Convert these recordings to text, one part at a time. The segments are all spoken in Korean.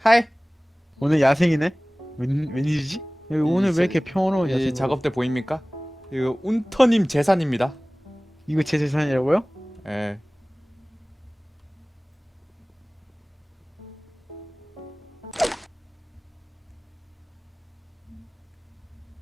하이. 오늘 야생이네? 웬, 웬일이지? 여기 오늘 이왜 이렇게 평화로운 야생? 이 작업대 보입니까? 이거 운터님 재산입니다. 이거 제 재산이라고요? 예.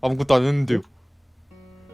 아무것도 안 했는데요.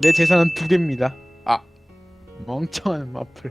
내 재산은 두 개입니다. 아. 멍청한 마플.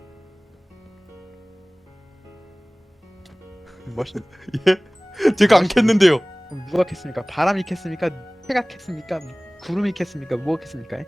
멋있. 제가 안 캤는데요. 누가 캤습니까? 바람이 캤습니까? 해가 캤습니까? 구름이 캤습니까? 뭐가 캤습니까?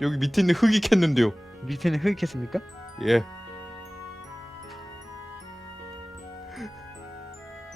여기 밑에 있는 흙이 캤는데요. 밑에는 흙이 캤습니까? 예.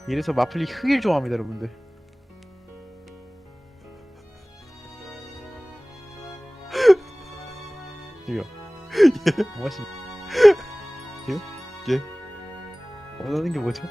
이래서 마플이 흙을 좋아합니다, 여러분들. 이요. 멋있. 요? 예. 원하는 게 뭐죠?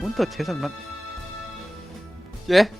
문터 재산 난 예?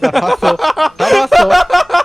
나 봤어. 다 봤어.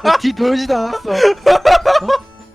나뒤 돌지도 않았어. 어?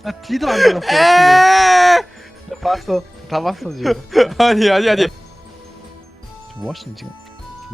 나 뒤도 안 돌았어. 뒤에. 에! 나 봤어. 다 봤어 지금. 아니 아니 아니. 뭐 하시는 지금?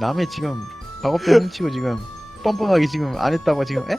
남의 지금 작업대 훔치고 지금 뻔뻔하게 지금 안 했다고 지금 에?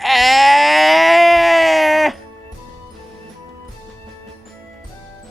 에!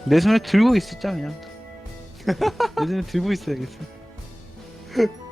내 손에 들고 있었자 그냥. 내 손에 들고 있어야겠어.